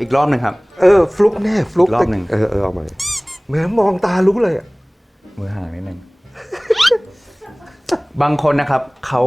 อีกรอบหนึ่งครับ เออฟลุกแน่ฟลุกรอบหนึ่ง เออเออเอาใหม่แหม้มองตารู้เลยอะมือห่างนิดนึง บางคนนะครับเขา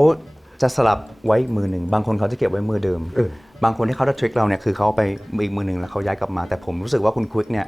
จะสลับไว้มือหนึ่ง บางคนเขาจะเก็บไว้มือเดิม เออบางคนที่เขาจะทริคเราเนี่ยคือเขาเอาไปมืออีกมือหนึ่งแล้วเขาย้ายกลับมา แต่ผมรู้สึกว่าคุณควิกเนี่ย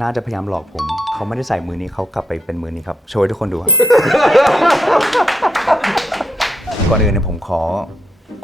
น่าจะพยายามหลอกผม เขาไม่ได้ใส่มือนี้เขากลับไปเป็นมือนี้ครับ โชว์ให้ทุกคนดูครับ ก่อนอื่นเนี่ยผมขอ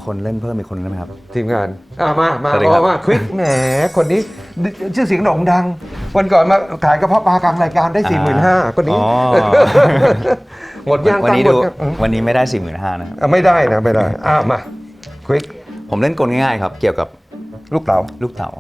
คนเล่นเพิ่มอีกคนนึงได้ไหมครับ ทีมงานอะมามาสวัสดีครับเอามาควิกแหมคนนี้ชื่อเสียงโด่งดัง วันก่อนมาขายกระเพาะปลากลางรายการได้สี่หมื่นห้าคนนี้ อ๋อ หมดย่างวันนี้ตัดูงค์หมยังวันนี้ไม่ได้สี่หมื่นห้านะครับอะไม่ได้นะไม่ได้อะมาควิกผมเล่นกลง่ายๆครับ เกี่ยวกับลูกเต๋า ลูกเต๋า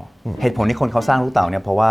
เหตุผลที่คนเขาสร้างลูกเต๋าเนี่ยเพราะว่า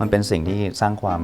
มันเป็นสิ่งที่สร้างความ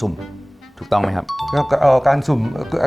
สุ่ม ถูกต้องไหมครับ แล้วก็เอาการสุ่ม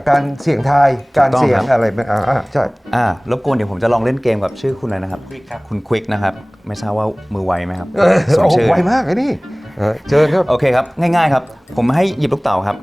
การเสี่ยงทายการถูกต้องเสี่ยงครับ อะไรไม่อ่าอ่าใช่ อ่ารบกวนเดี๋ยวผมจะลองเล่นเกมกับชื่อคุณอะไรนะครับ คุณควิกนะครับ ไม่ทราบว่ามือไวไหมครับเออส่งโอ้โหชื่อไวมากไอ้นี่เออเชิญครับ โอเคครับ ง่ายๆครับ ผมให้หยิบลูกเต๋าครับ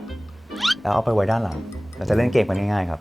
แล้วเอาไปไว้ด้านหลัง เราจะเล่นเกมกันง่ายๆครับ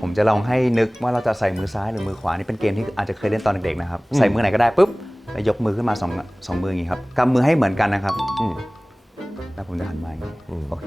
ผมจะลองให้นึกว่าเราจะใส่มือซ้ายหรือมือขวา นี่เป็นเกมที่อาจจะเคยเล่นตอนเด็กๆนะครับ ใส่มือไหนก็ได้ปุ๊บ แล้วยกมือขึ้นมาสองสองมืออย่างนี้ครับกำมือให้เหมือนกันนะครับอืม แล้วผมจะหันมาอย่างนี้อืม โอเค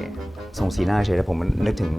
ส่งสีหน้าเฉยแต่ผมนึกถึง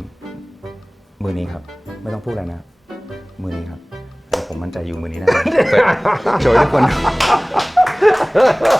มือนี้ครับ ไม่ต้องพูดอะไรนะครับมือนี้ครับแต่ผมมั่นใจอยู่มือนี้นะ โชว์ให้ทุกคน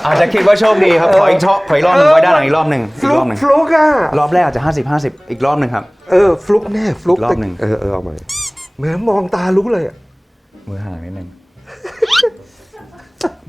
อาจจะคิดว่าโชคดีครับ ขออีกชอบขออีกรอบหนึงไว้ด้านหลังอีกรอบหนึ่งฟอีกลุรกอบหนึ่งฟลุกอะรอบแรกอาจจะ50 50 อีกรอบหนึ่งครับ เออฟลุกแน่ฟลุกรอบหนึ่ง เออเออเอาใหม่แหม้มองตารู้เลยอะมือห่างนิดนึง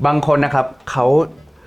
บางคนนะครับเขา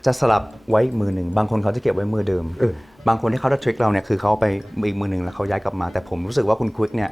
จะสลับไว้มือหนึ่ง บางคนเขาจะเก็บไว้มือเดิมเออบางคนที่เขาจะทริคเราเนี่ยคือเขาเอาไปมืออีกมือหนึ่งแล้วเขาย้ายกลับมา แต่ผมรู้สึกว่าคุณควิกเนี่ย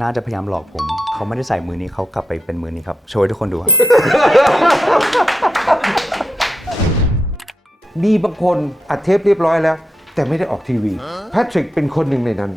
น่าจะพยายามหลอกผม เขาไม่ได้ใส่มือนี้เขากลับไปเป็นมือนี้ครับ โชว์ให้ทุกคนดูครับมีบางคนอัดเทปเรียบร้อยแล้ว แต่ไม่ได้ออกทีวีแพทริกเป็นคนหนึ่งในนั้น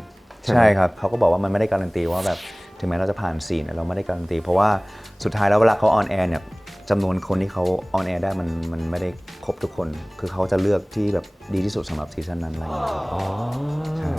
ใช่ครับเขาก็บอกว่ามันไม่ได้การันตีว่าแบบ ถึงแม้เราจะผ่านซีนเราไม่ได้การันตี เพราะว่าสุดท้ายแล้วเวลาเขาออนแอร์เนี่ยจำนวนคนที่เขาออนแอร์ได้มันมันไม่ได้ครบทุกคน คือเขาจะเลือกที่แบบดีที่สุดสำหรับซีซั่นนั้นอะไรอย่างเงี้ยครับอ๋อใช่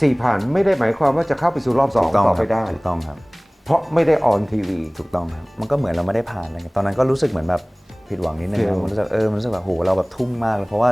สี่ผ่านไม่ได้หมายความว่าจะเข้าไปสู่รอบสองถูกต้องต่อคไปรับได้ ถูกต้องครับ เพราะไม่ได้ออนทีวี ถูกต้องครับ มันก็เหมือนเราไม่ได้ผ่านอะไรเงี้ยตอนนั้นก็รู้สึกเหมือนแบบผิดหวังนิดนึงผิดหควัรับงมันรู้สึกเออ มันรู้สึกแบบโห เราแบบทุ่มมากเลย เพราะว่า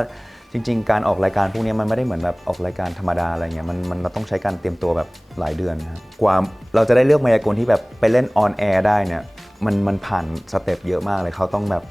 จริง ๆ การออกรายการพวกเนี้ยมันไม่ได้เหมือนแบบออกรายการธรรมดาอะไรเงี้ยมันมันเราต้องใช้การเตรียมตัวแบบหลายเดือนนะครับกว่าเราจะได้เลือกมายากลที่แบบไปเล่นออนแอร์ได้เนี่ยมันมันผ่านสเต็ปเยอะมากเลยเขาต้องแบบ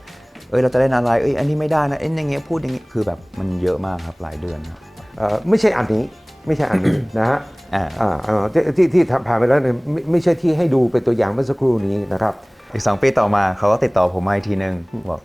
เอ้ยเราจะเล่นอะไรเอ้ยอันนี้ไม่ได้นะเอ้ยอย่างเงี้ยพูดอย่างงี้คือแบบมันเยอะมากครับหลายเดือนครับเอ่อไม่ใช่อันนี้ไม่ใช่อันนี้ นะฮะอ่าอ่าอ่าที่ที่ที่ผ่านไปแล้วเนี่ยไม่ไม่ใช่ที่ให้ดูเป็นตัวอย่างเมื่อสักครู่นี้นะครับ อีกสองปีต่อมาเขาก็ติดต่อผมมาอีกทีนึงบอก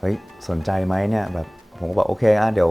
เฮ้ยสนใจไหมเนี่ยแบบ ผมก็บอกโอเคอะเดี๋ยว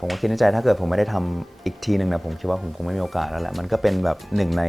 ผมก็คิดในใจถ้าเกิดผมไม่ได้ทำอีกทีหนึ่งนะผมคิดว่าผมคงไม่มีโอกาสแล้วแหละมันก็เป็นแบบหนึ่งใน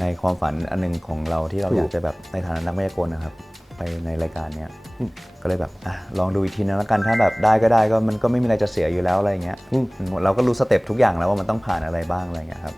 ในความฝันอันหนึ่งของเราที่เราถูกอยากจะแบบในฐานะนักมายากลนะครับ ไปในรายการเนี้ยอืมก็เลยแบบอะลองดูอีกทีนึงแล้วกันถ้าแบบได้ก็ได้ก็มันก็ไม่มีอะไรจะเสียอยู่แล้วอะไรเงี้ยอืมเราก็รู้สเต็ปทุกอย่างแล้วว่ามันต้องผ่านอะไรบ้างอะไรเงี้ยครับ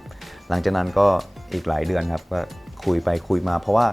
หลังจากนั้นก็อีกหลายเดือนครับก็คุยไปคุยมาเพราะว่า